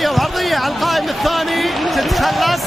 عالية وعرضية على القائم الثاني تتخلص.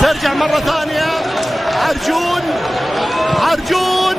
ترجع مرة ثانية. عرجون عرجون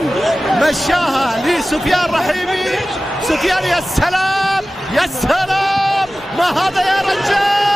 مشاها لسفيان رحيمي. سفيان يا سلام يا سلام. ما هذا يا رجال؟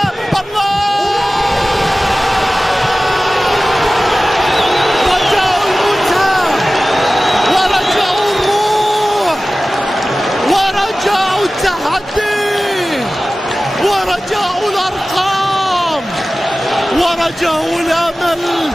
ورجعوا الأمل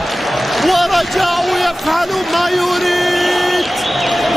ورجعوا يفعلوا ما يريد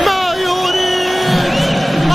ما يريد.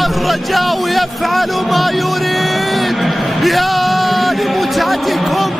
الرجاء يفعل ما يريد. يا لمتعتكم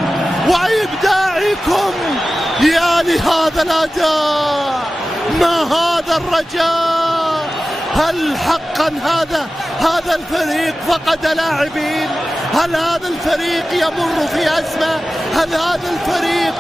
وإبداعكم. يا لهذا الأداء. ما هذا الرجاء؟ هل حقا هذا؟ هذا الفريق فقد لاعبين. هل هذا الفريق يمر في أزمة؟ هل هذا الفريق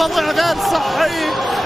وضع غير صحي.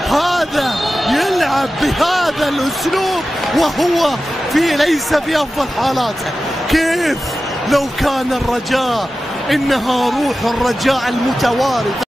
هذا يلعب بهذا الأسلوب وهو في ليس في أفضل حالاته. كيف لو كان الرجاء إنها روح الرجاء المتوارثة